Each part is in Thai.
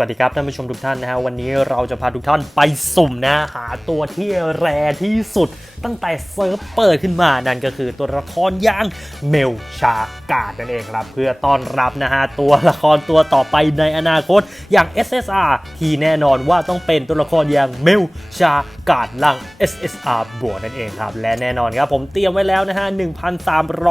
สวัสดีครับท่านผู้ชมทุกท่านนะฮะวันนี้เราจะพาทุกท่านไปสุ่มนะหาตัวที่แรที่สุด ตั้งแต่เซิร์ฟเปิดขึ้นมานั่นก็คือตัวละครย่างเมลชากาดนั่นเองครับ เพื่อต้อนรับนะฮะตัวละครตัวต่อไปในอนาคตอย่าง SSR ที่แน่นอนว่าต้องเป็นตัวละครอย่างเมลชากาดลัง SSR บวกนั่นเองครับ และแน่นอนครับผมเตรียมไว้แล้วนะฮะ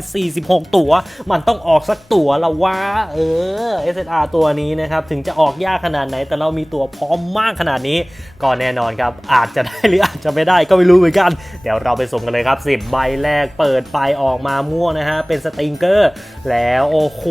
1,346 ตัว มันต้องออกสักตัวละว่าเออ SSR ตัวนี้นะครับถึงจะออกยากขนาดไหน แต่เรามีตัวพร้อมมากขนาดนี้ ก็แน่นอนครับ อาจจะได้หรืออาจจะไม่ได้ก็ไม่รู้เหมือนกัน เดี๋ยวเราไปส่งกันเลยครับ 10 ใบแรกเปิดไปออกมาม่วงนะฮะ เป็นสติงเกอร์ แล้วโอ้โห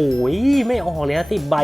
ไม่ออกเลยนะสิบใบ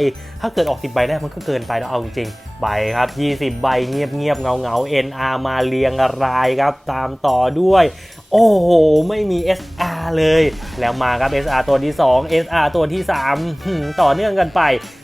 ถ้าเกิดออก 10 ใบแรกมันก็เกินไปแล้วเอาจริงๆใบครับ 20 ใบเงียบเงียบเงาเงา NR มาเรียงรายครับ ตามต่อด้วย โอ้โห ไม่มี SR เลย แล้วมาครับ SR ตัวที่ 2 SR ตัวที่3หืมต่อเนื่องกันไป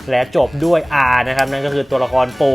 และจบด้วย R นะครับ นั่นก็คือตัวละครโปร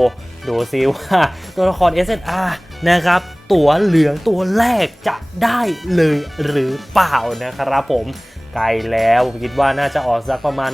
ดูซิว่าตัวละคร sr นะครับ ตัวเหลืองตัวแรกจะได้เลยหรือเปล่านะครับผมไกลแล้วผมคิดว่าน่าจะออกสักประมาณ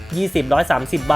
120 130 ใบ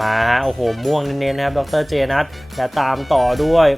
มาโอ้โห ม่วงเน้นๆนะครับ ดรเจนัทและตามต่อด้วย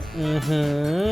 หื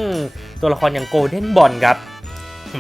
อตัวละครอย่างโกลเด้นบอลครับ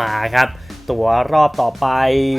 มาครับ ตัวรอบต่อไป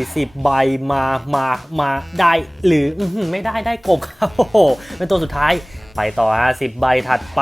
10 ใบมามามาได้ หรือไม่ได้ได้กบครับโอ้โหเป็นตัวสุดท้ายไปต่อฮะ10ใบถัดไป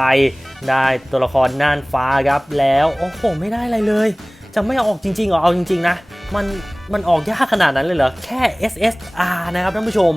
ได้ตัวละครน่านฟ้าครับแล้วโอ้โหไม่ได้อะไรเลย จะไม่ออกจริงๆเหรอเอาจริงๆนะมันมันออกยากขนาดนั้นเลยเหรอแค่ SSR นะครับท่านผู้ชม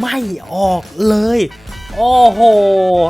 ไม่ออกเลย โอ้โห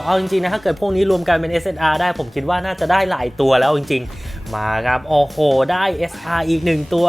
เอาจริงๆนะถ้าเกิดพวกนี้รวมกันเป็น SSR ได้ผมคิดว่าน่าจะได้หลายตัวแล้วจริงๆ มาครับ โอ้โห ได้ SR อีกหนึ่งตัว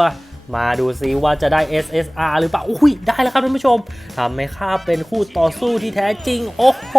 มาดูซิว่าจะได้ SSR หรือเปล่า อุ้ย ได้แล้วครับท่านผู้ชม ทำให้ข้าเป็นคู่ต่อสู้ที่แท้จริง โอ้โห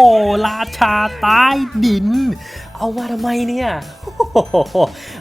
ราชาใต้ดิน เอามาทำไมเนี่ย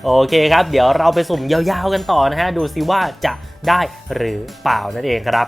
โอเคครับ เดี๋ยวเราไปสุ่มยาวๆกันต่อนะฮะ ดูซิว่าจะได้หรือเปล่านั่นเองครับ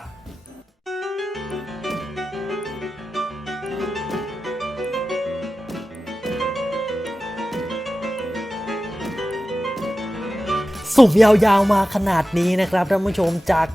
สุ่มยาวๆมาขนาดนี้นะครับท่านผู้ชมจาก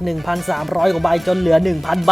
1,300 กว่าใบจนเหลือ 1,000 ใบ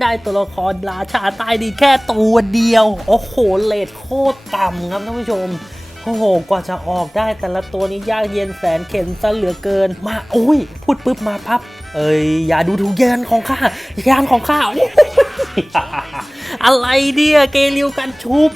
ได้ตัวละครราชาใต้ดีแค่ตัวเดียว โอ้โหเลทโคตรต่ำครับท่านผู้ชมโอ้โห กว่าจะออกได้แต่ละตัวนี้ยากเย็นแสนเข็นซะเหลือเกิน มาอุ้ย พูดปุ๊บมาพับ เอ้ย อย่าดูถูกยานของข้ายานของข้า อะไรเนี่ยเกลิวกันชุบ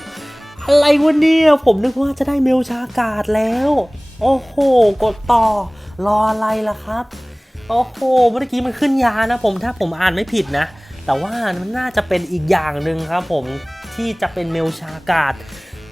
อะไรวะเนี่ย ผมนึกว่าจะได้เมลชากาดแล้ว โอ้โห กดต่อ รออะไรล่ะครับ โอ้โหเมื่อกี้มันขึ้นยานะผมถ้าผมอ่านไม่ผิดนะ แต่ว่ามันน่าจะเป็นอีกอย่างหนึ่งครับผมที่จะเป็นเมลชากาด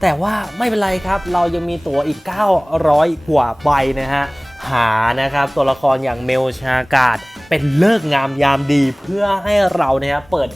แต่ว่าไม่เป็นไรครับ เรายังมีตั๋วอีก 900 กว่าใบนะฮะ หานะครับตัวละครอย่างเมลชากาดเป็นเลิกงามยามดีเพื่อให้เราเนี่ยเปิด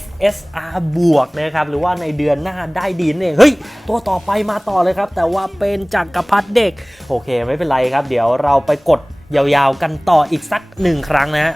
SSR บวกนะครับหรือว่าในเดือนหน้าได้ดีนั่นเองเฮ้ย ตัวต่อไปมาต่อเลยครับ แต่ว่าเป็นจักรพรรดิเด็ก โอเคไม่เป็นไรครับ เดี๋ยวเราไปกดยาวๆกันต่ออีกสักหนึ่งครั้งนะ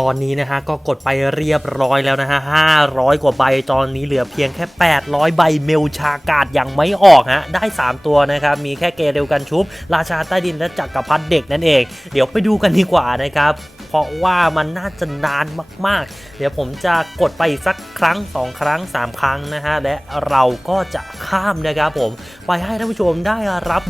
ตอนนี้นะฮะก็กดไปเรียบร้อยแล้วนะฮะ500 กว่าใบตอนนี้เหลือเพียงแค่ 800 ใบเมลชากาดยังไม่ออกฮะได้ 3 ตัวนะครับมีแค่เกเรวกันชุบ ราชาใต้ดินและจักรพรรดิเด็กนั่นเอง เดี๋ยวไปดูกันดีกว่านะครับ ราะว่ามันน่าจะนานมากๆ เดี๋ยวผมจะกดไปสักครั้ง 2 ครั้ง 3 ครั้งนะฮะ และเราก็จะข้ามนะครับผม ไปให้ท่านผู้ชมได้รับ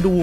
ดู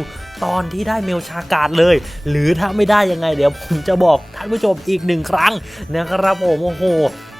ตอนที่ได้เมลชาการเลย หรือถ้าไม่ได้ยังไง เดี๋ยวผมจะบอกท่านผู้ชมอีกหนึ่งครั้งนะครับผมโอ้โห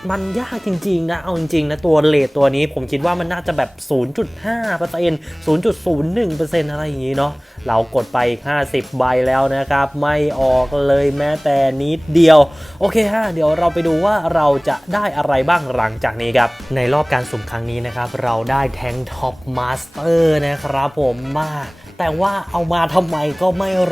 มันยากจริงๆนะ เอาจริงๆนะ ตัวเลทตัวนี้ผมคิดว่ามันน่าจะแบบ 0.5% 0.01%อะไรอย่างนี้เนาะ เรากดไป 50 ใบแล้วนะครับ ไม่ออกเลยแม้แต่นิดเดียว โอเคฮะ เดี๋ยวเราไปดูว่าเราจะได้อะไรบ้างหลังจากนี้ครับ ในรอบการสุ่มครั้งนี้นะครับ เราได้แทงท็อปมาสเตอร์นะครับผมมา แต่ว่าเอามาทำไมก็ไม่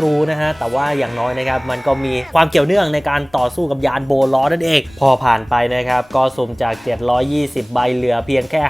รู้นะฮะ แต่ว่าอย่างน้อยนะครับมันก็มีความเกี่ยวเนื่องในการต่อสู้กับยานโบล้อนั่นเอง พอผ่านไปนะครับ ก็สุ่มจาก 720 ใบเหลือเพียงแค่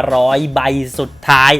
500 ใบสุดท้าย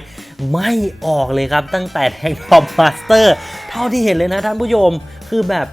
ไม่ออกเลยครับตั้งแต่แทงท็อปมาสเตอร์เท่าที่เห็นเลยนะท่านผู้ชมคือแบบ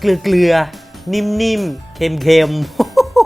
เกลือๆนิ่มๆเค็ม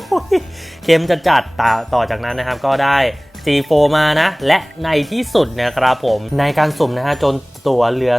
ๆเค็มจะจัดต่อต่อจากนั้นนะครับก็ได้ G4 มานะ และในที่สุดนะครับผม ในการสุ่มนะฮะจนตัวเหลือ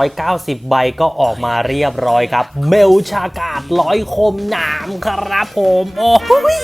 290 ใบก็ออกมาเรียบร้อยครับ เมลชากาดร้อยคมหนามครับผม โอ้ย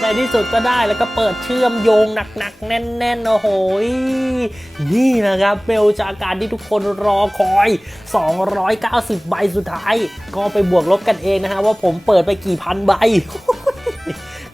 ในที่สุดก็ได้แล้วก็เปิดเชื่อมโยงหนักๆ แน่นๆ โอ้โหยนี่นะครับเมลชากาดที่ทุกคนรอคอย 290 ใบสุดท้าย ก็ไปบวกลบกันเองนะฮะว่าผมเปิดไปกี่พันใบ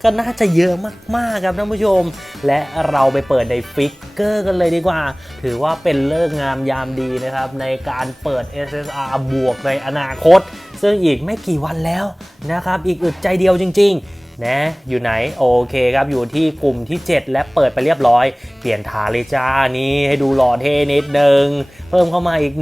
ก็น่าจะเยอะมากๆครับท่านผู้ชม และเราไปเปิดในฟิกเกอร์กันเลยดีกว่า ถือว่าเป็นเลิกงามยามดีนะครับ ในการเปิด SSR บวกในอนาคต ซึ่งอีกไม่กี่วันแล้วนะครับ อีกอึดใจเดียวจริง ๆนะอยู่ไหน โอเคครับ อยู่ที่กลุ่มที่ 7 และเปิดไปเรียบร้อย เปลี่ยนฐานเลยจ้านี่ให้ดูหล่อเท่นิดนึง เพิ่มเข้ามาอีก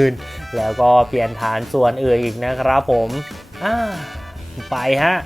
10,000 แล้วก็เปลี่ยนฐานส่วนอื่นอีกนะครับผมอ่าไปฮะ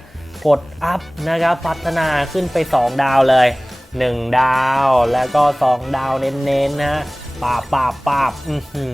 กดอัพนะครับพัฒนาขึ้นไป 2 ดาวเลย 1 ดาวแล้วก็ 2 ดาวเน้นๆนะปาบปาบปาบอื้อหื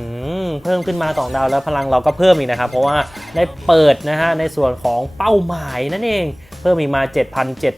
อเพิ่มขึ้นมา 2 ดาวแล้วพลังเราก็เพิ่มอีกนะครับ เพราะว่าได้เปิดนะฮะในส่วนของเป้าหมายนั่นเอง เพิ่มอีกมา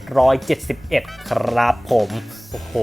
7,771 ครับผมโอ้โห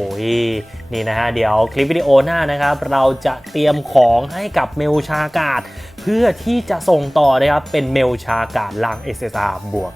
นี่นะฮะ เดี๋ยวคลิปวิดีโอหน้านะครับ เราจะเตรียมของให้กับเมลชากาดเพื่อที่จะส่งต่อนะครับเป็นเมลชากาดล่าง SSR บวก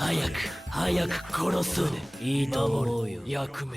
早く早く殺すいいと思うよ役目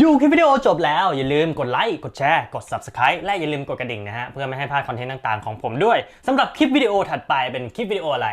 ดูคลิปวิดีโอจบแล้ว อย่าลืมกดไลค์ กดแชร์ กด Subscribe และอย่าลืมกดกระดิ่งนะฮะ เพื่อไม่ให้พลาดคอนเทนต์ต่างๆของผมด้วยสำหรับคลิปวิดีโอถัดไปเป็นคลิปวิดีโออะไร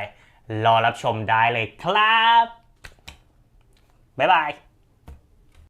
รอรับชมได้เลยครับ บ๊ายบาย